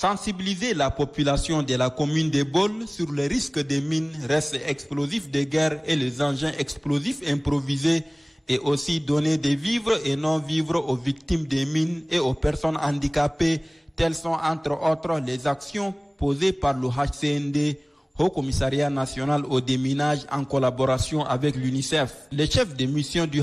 Sensibiliser la population de la commune de Bol sur les risques des mines, restes explosifs de guerre et les engins explosifs improvisés et aussi donner des vivres et non-vivres aux victimes des mines et aux personnes handicapées. Telles sont entre autres les actions posées par le HCND, Haut Commissariat national au déminage en collaboration avec l'UNICEF. Le chef de mission du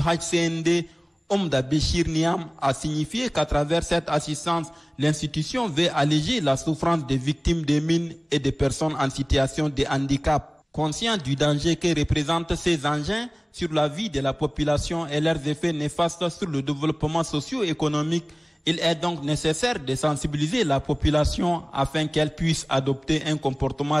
HCND, Omda Béchir Niam, a signifié qu'à travers cette assistance, l'institution veut alléger la souffrance des victimes des mines et des personnes en situation de handicap. Conscient du danger que représentent ces engins sur la vie de la population et leurs effets néfastes sur le développement socio-économique, il est donc nécessaire de sensibiliser la population afin qu'elle puisse adopter un comportement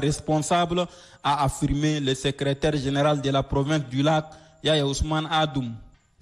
responsable, a affirmé le secrétaire général de la province du lac, Yaya Ousmane Adoum.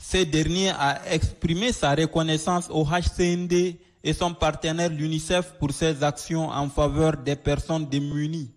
Ce dernier a exprimé sa reconnaissance au HCND et son partenaire l'UNICEF pour ses actions en faveur des personnes démunies.